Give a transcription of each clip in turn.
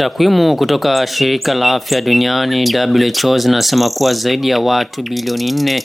Takwimu kutoka shirika la afya duniani WHO zinasema kuwa zaidi ya watu bilioni nne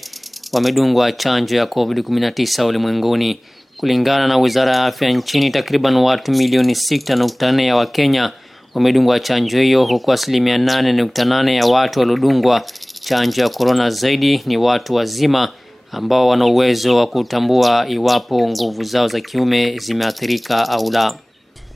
wamedungwa chanjo ya COVID-19 ulimwenguni. Kulingana na wizara ya afya nchini, takriban watu milioni 6.4 ya Wakenya wamedungwa chanjo hiyo, huku asilimia 8.8 ya watu waliodungwa chanjo ya korona zaidi ni watu wazima ambao wana uwezo wa kutambua iwapo nguvu zao za kiume zimeathirika au la.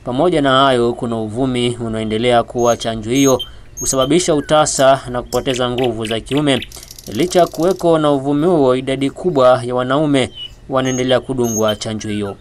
Pamoja na hayo, kuna uvumi unaoendelea kuwa chanjo hiyo husababisha utasa na kupoteza nguvu za kiume. Licha ya kuweko na uvumi huo, idadi kubwa ya wanaume wanaendelea kudungwa chanjo hiyo.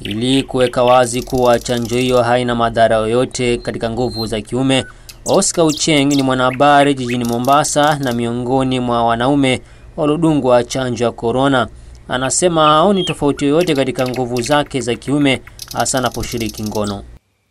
Ili kuweka wazi kuwa chanjo hiyo haina madhara yoyote katika nguvu za kiume, Oscar Ucheng ni mwanahabari jijini Mombasa na miongoni mwa wanaume waliodungwa chanjo ya korona. Anasema haoni tofauti yoyote katika nguvu zake za kiume hasa anaposhiriki ngono.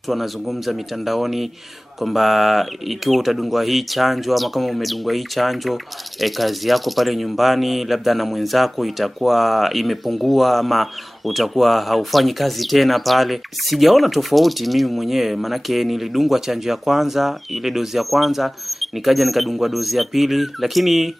Wanazungumza mitandaoni kwamba ikiwa utadungwa hii chanjo ama kama umedungwa hii chanjo e, kazi yako pale nyumbani labda na mwenzako itakuwa imepungua ama utakuwa haufanyi kazi tena pale. Sijaona tofauti mimi mwenyewe, manake nilidungwa chanjo ya kwanza, ile dozi ya kwanza, nikaja nikadungwa dozi ya pili, lakini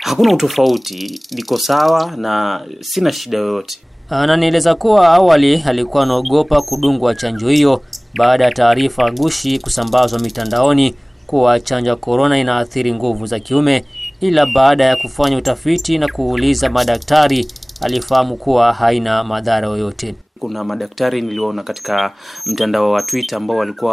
hakuna utofauti, niko sawa na sina shida yoyote. Ananieleza kuwa awali alikuwa anaogopa kudungwa chanjo hiyo baada ya taarifa gushi kusambazwa mitandaoni kuwa chanjo ya korona inaathiri nguvu za kiume, ila baada ya kufanya utafiti na kuuliza madaktari alifahamu kuwa haina madhara yoyote. Kuna madaktari niliwaona katika mtandao wa Twitter ambao walikuwa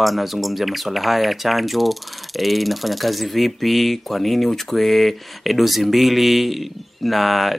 wanazungumzia masuala haya ya chanjo e, inafanya kazi vipi, kwa nini uchukue e, dozi mbili na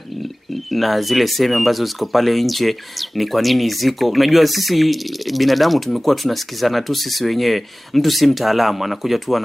na zile sehemu ambazo ziko pale nje ni kwa nini ziko. Unajua sisi binadamu tumekuwa tunasikizana tu sisi wenyewe, mtu si mtaalamu, anakuja tu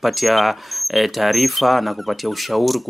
anakupatia e, taarifa na kupatia ushauri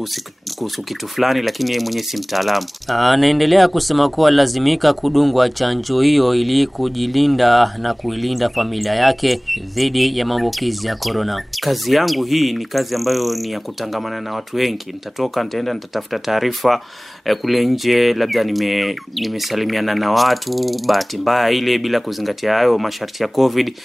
kuhusu, kitu fulani, lakini yeye mwenyewe si mtaalamu. Anaendelea kusema kuwa lazimika kudungwa chanjo hiyo ili kujilinda na kuilinda familia yake dhidi ya maambukizi ya korona. Kazi yangu hii ni kazi ambayo ni ya kutangamana na watu wengi. Nitatoka, nitaenda, nitatafuta taarifa e, kule nje, labda nime nimesalimiana na watu bahati mbaya ile, bila kuzingatia hayo masharti ya COVID,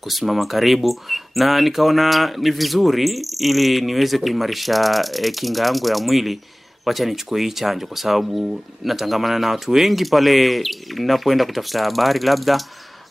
kusimama karibu, na nikaona ni vizuri ili niweze kuimarisha e, kinga yangu ya mwili wacha nichukue hii chanjo kwa sababu natangamana na watu wengi pale ninapoenda kutafuta habari labda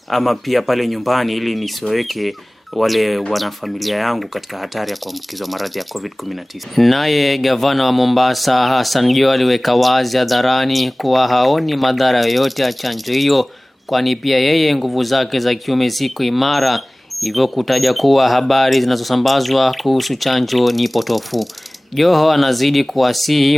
ama pia pale nyumbani ili nisiweke wale wanafamilia yangu katika hatari ya kuambukizwa maradhi ya COVID-19. Naye gavana wa Mombasa Hassan jo aliweka wazi hadharani kuwa haoni madhara yoyote ya chanjo hiyo, kwani pia yeye nguvu zake za kiume ziko imara, hivyo kutaja kuwa habari zinazosambazwa kuhusu chanjo ni potofu. Joho anazidi kuwasihi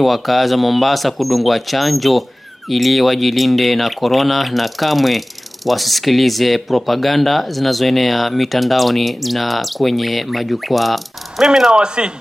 wakazi wa Mombasa kudungwa chanjo ili wajilinde na korona na kamwe wasisikilize propaganda zinazoenea mitandaoni na kwenye majukwaa. Mimi nawasihi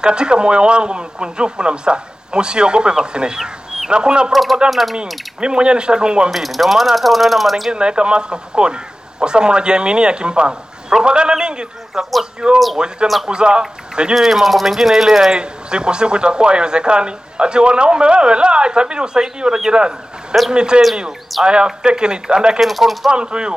katika moyo wangu mkunjufu na msafi, msiogope vaccination. Na kuna propaganda mingi, mimi mwenyewe nishadungwa mbili, ndio maana hata unaona mara nyingine naweka mask mfukoni, kwa sababu unajiaminia kimpango. Propaganda mingi tu, utakuwa sijui huwezi tena kuzaa, sijui mambo mengine ile siku siku itakuwa haiwezekani. Ati wanaume wewe, la, itabidi usaidiwe na jirani. Let me tell you, I have taken it and I can confirm to you,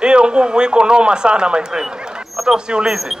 hiyo nguvu iko noma sana my friend, hata usiulize.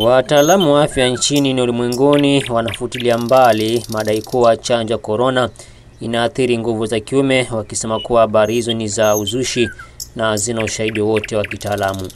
Wataalamu wa afya nchini na ulimwenguni wanafutilia mbali madai kuwa chanjo ya korona inaathiri nguvu za kiume, wakisema kuwa habari hizo ni za uzushi na hazina ushahidi wote wa kitaalamu.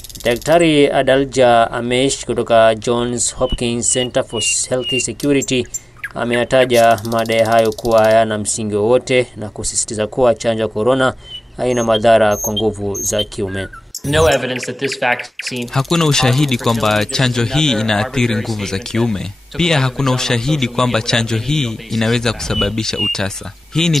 Daktari Adalja Amesh kutoka Johns Hopkins Center for Health Security ameyataja madai hayo kuwa hayana msingi wowote na kusisitiza kuwa chanjo ya korona haina madhara kwa nguvu za kiume. No evidence that this vaccine Hakuna ushahidi kwamba chanjo hii inaathiri nguvu za kiume. Pia hakuna ushahidi kwamba chanjo hii inaweza kusababisha utasa. Hii ni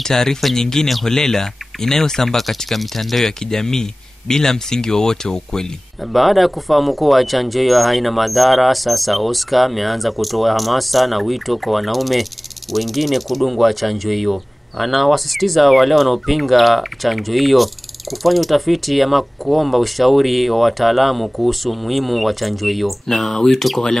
taarifa nyingine holela inayosambaa katika mitandao ya kijamii bila msingi wowote wa ukweli. Baada ya kufahamu kuwa chanjo hiyo haina madhara, sasa Oscar ameanza kutoa hamasa na wito kwa wanaume wengine kudungwa chanjo hiyo. Anawasisitiza wale wanaopinga chanjo hiyo kufanya utafiti ama kuomba ushauri wa wataalamu kuhusu umuhimu wa chanjo hiyo. Na wito kwa wale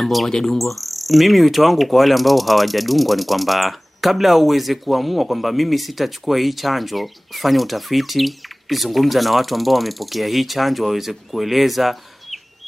ambao hawajadungwa, Mimi wito wangu kwa wale ambao hawajadungwa ni kwamba kabla uweze kuamua kwamba mimi sitachukua hii chanjo, fanya utafiti, zungumza na watu ambao wamepokea hii chanjo waweze kukueleza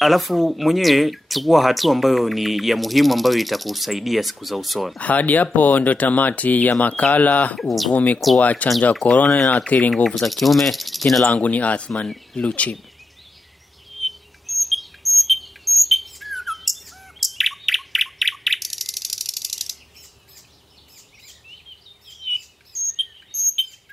alafu mwenyewe chukua hatua ambayo ni ya muhimu ambayo itakusaidia siku za usoni. Hadi hapo ndo tamati ya makala uvumi kuwa chanjo ya korona inaathiri nguvu za kiume. Jina langu ni Athman Luchi.